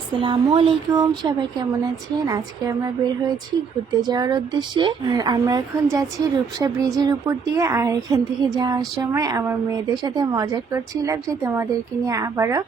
আসসালামু আলাইকুম সবাই কেমন আছেন? আজকে আমরা বের হয়েছি ঘুরতে যাওয়ার উদ্দেশ্যে। আর আমরা এখন যাচ্ছি রূপসা ব্রিজের উপর দিয়ে, আর এখান থেকে যাওয়ার সময় আমার মেয়েদের সাথে মজা করছিলাম, যে তোমাদেরকে নিয়ে আবারও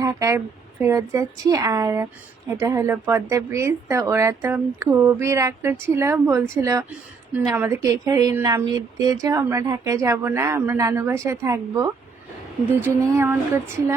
ঢাকায় ফেরত যাচ্ছি। আর এটা হলো পদ্মা ব্রিজ, তো ওরা তো খুবই রাগ করছিল, বলছিল আমাদেরকে এখানে নামিয়ে দিয়ে যাও, আমরা ঢাকায় যাব না, আমরা নানু বাসায় থাকব। দুজনেই এমন করছিল।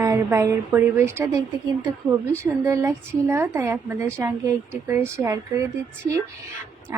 আর বাইরের পরিবেশটা দেখতে কিন্তু খুবই সুন্দর লাগছিল। তাই আপনাদের সঙ্গে একটু করে শেয়ার করে দিচ্ছি।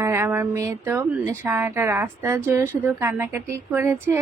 আর আমার মেয়ে তো সারাটা রাস্তা জুড়ে শুধু কান্নাকাটি করেছে।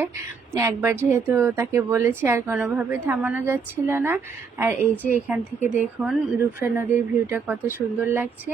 একবার যেহেতু তাকে বলেছি, আর কোনোভাবে থামানো যাচ্ছিল না। আর এই যে এখান থেকে দেখুন, রূপসা নদীর ভিউটা কত সুন্দর লাগছে।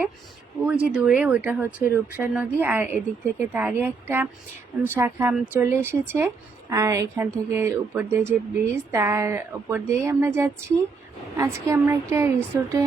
ওই যে দূরে, ওইটা হচ্ছে রূপসা নদী। আর এদিক থেকে তারই একটা শাখা চলে এসেছে। আর এখান থেকে উপর দিয়ে যে ব্রিজ, তার উপর দিয়েই আমরা যাচ্ছি। আজকে আমরা একটা রিসোর্টে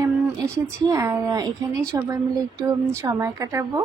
এসেছি আর এখানেই সবাই মিলে একটু সময় কাটাবো।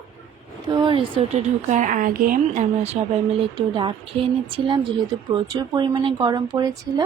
তো রিসোর্টে ঢোকার আগে আমরা সবাই মিলে একটু ডাব খেয়ে নিচ্ছিলাম, যেহেতু প্রচুর পরিমাণে গরম পড়েছিল।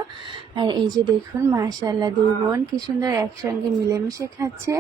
আর এই যে দেখুন মাশাল্লাহ দুই বোন কী সুন্দর একসঙ্গে মিলেমিশে খাচ্ছে।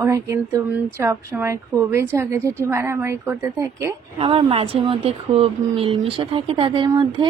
ওরা কিন্তু সব সময় খুবই ঝগড়াঝাটি, মারামারি করতে থাকে। আবার মাঝে মধ্যে খুব মিলমিশে থাকে তাদের মধ্যে।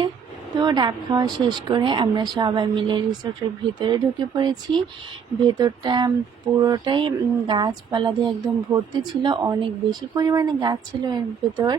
তো ডাব খাওয়া শেষ করে আমরা সবাই মিলে রিসোর্টের ভিতরে ঢুকে পড়েছি। ভেতরটা পুরোটাই গাছপালা দিয়ে একদম ভর্তি ছিল। অনেক বেশি পরিমাণে গাছ ছিল এর ভেতর।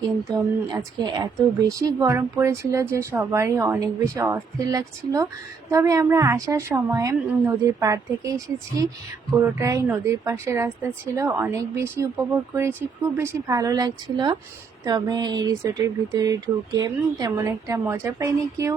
কিন্তু আজকে এত বেশি গরম পড়েছিল যে সবারই অনেক বেশি অস্থির লাগছিল। তবে আমরা আসার সময় নদীর পাড় থেকে এসেছি। পুরোটাই নদীর পাশে রাস্তা ছিল। অনেক বেশি উপভোগ করেছি। খুব বেশি ভালো লাগছিল। তবে এই রিসোর্টের ভিতরে ঢুকে তেমন একটা মজা পাইনি কেউ।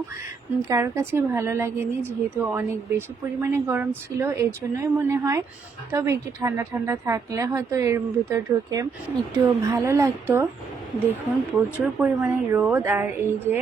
কারোর কাছে ভালো লাগেনি, যেহেতু অনেক বেশি পরিমাণে গরম ছিল, এর জন্যই মনে হয়। তবে একটু ঠান্ডা ঠান্ডা থাকলে হয়তো এর ভিতর ঢুকে একটু ভালো লাগতো। দেখুন, প্রচুর পরিমাণে রোদ আর এই যে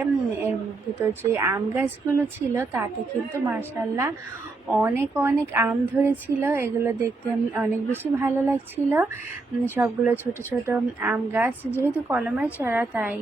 এর ভিতর যে আম গাছগুলো ছিল, তাতে কিন্তু মার্শাল্লাহ অনেক অনেক আম ধরেছিল। এগুলো দেখতে অনেক বেশি ভালো লাগছিল। সবগুলো ছোট ছোট আম গাছ যেহেতু কলমের চারা, তাই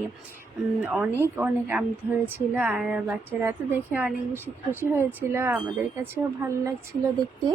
অনেক অনেক আম ধরেছিল আর বাচ্চারা তো দেখে অনেক বেশি খুশি হয়েছিল। আমাদের কাছেও ভালো লাগছিল দেখতে।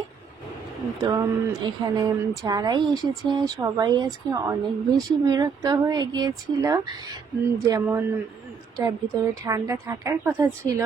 তো এখানে যারাই এসেছে, সবাই আজকে অনেক বেশি বিরক্ত হয়ে গিয়েছিল। যেমন তার ভিতরে ঠান্ডা থাকার কথা ছিল,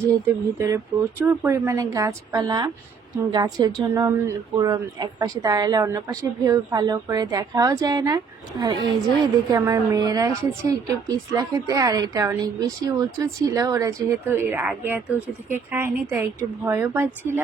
যেহেতু ভিতরে প্রচুর পরিমাণে গাছপালা গাছের জন্য পুরো এক পাশে দাঁড়ালে অন্য পাশে ভিউ ভালো করে দেখাও যায় না। আর এই যে এদিকে আমার মেয়েরা এসেছে একটু পিছলা খেতে, আর এটা অনেক বেশি উঁচু ছিল। ওরা যেহেতু এর আগে এত উঁচু থেকে খায়নি, তাই একটু ভয়ও পাচ্ছিল।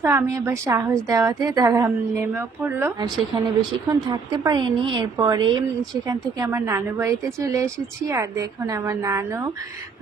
তো আমি এবার সাহস দেওয়াতে তারা নেমেও পড়ল। আর সেখানে বেশিক্ষণ থাকতে পারিনি। এরপরে সেখান থেকে আমার নানু বাড়িতে চলে এসেছি। আর দেখুন আমার নানু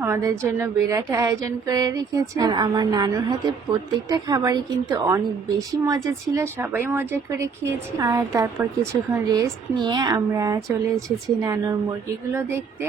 আমাদের জন্য বিরাট আয়োজন করে রেখেছে। আর আমার নানুর হাতে প্রত্যেকটা খাবারই কিন্তু অনেক বেশি মজা ছিল, সবাই মজা করে খেয়েছি। আর তারপর কিছুক্ষণ রেস্ট নিয়ে আমরা চলে এসেছি নানুর মুরগিগুলো দেখতে।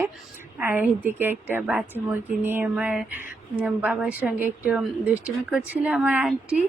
আর এদিকে একটা বাচ্চা মুরগি নিয়ে আমার বাবার সঙ্গে একটু দুষ্টুমি করছিল আমার আন্টি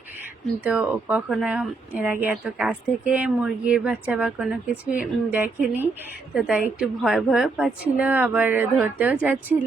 তো কখনো এর আগে এত কাছ থেকে মুরগির বাচ্চা বা কোনো কিছুই দেখেনি। তো তাই একটু ভয় ভয়ও পাচ্ছিল, আবার ধরতেও চাচ্ছিল।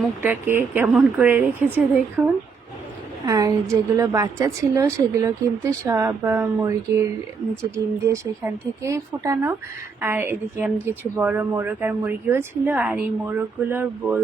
মুখটাকে কেমন করে রেখেছে দেখুন। আর যেগুলো বাচ্চা ছিল সেগুলো কিন্তু সব মুরগির নিচে ডিম দিয়ে সেখান থেকেই ফোটানো। আর এদিকে আমি কিছু বড় মোরগ আর মুরগিও ছিল। আর এই মোরগগুলোর বোল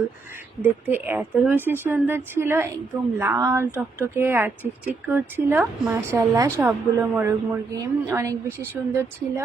দেখতে এত বেশি সুন্দর ছিল, একদম লাল টকটকে আর চিকচিক করছিল। মাশাল্লাহ সবগুলো মোরগ মুরগি অনেক বেশি সুন্দর ছিল।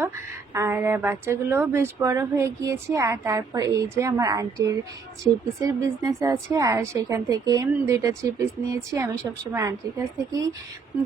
আর বাচ্চাগুলোও বেশ বড় হয়ে গিয়েছে। আর তারপর এই যে আমার আন্টির থ্রি পিসের বিজনেস আছে, আর সেখান থেকে দুইটা থ্রি পিস নিয়েছি। আমি সবসময় আন্টির কাছ থেকেই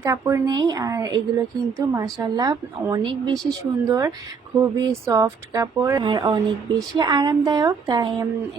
কাপড় নেই। আর এগুলো কিন্তু মাসাল্লাহ অনেক বেশি সুন্দর, খুবই সফট কাপড় আর অনেক বেশি আরামদায়ক। তাই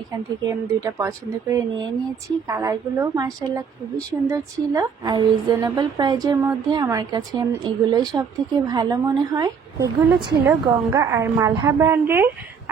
এখান থেকে দুইটা পছন্দ করে নিয়ে নিয়েছি। কালারগুলো মাসাল্লাহ খুবই সুন্দর ছিল আর রিজনেবল প্রাইজের মধ্যে আমার কাছে এগুলোই সব থেকে ভালো মনে হয়। এগুলো ছিল গঙ্গা আর মালহা ব্র্যান্ডের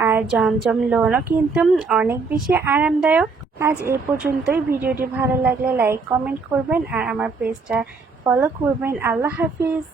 আর জমজম লোনও কিন্তু অনেক বেশি আরামদায়ক। আজ এ পর্যন্তই। ভিডিওটি ভালো লাগলে লাইক, কমেন্ট করবেন আর আমার পেজটা ফলো করবেন। আল্লাহ হাফিজ।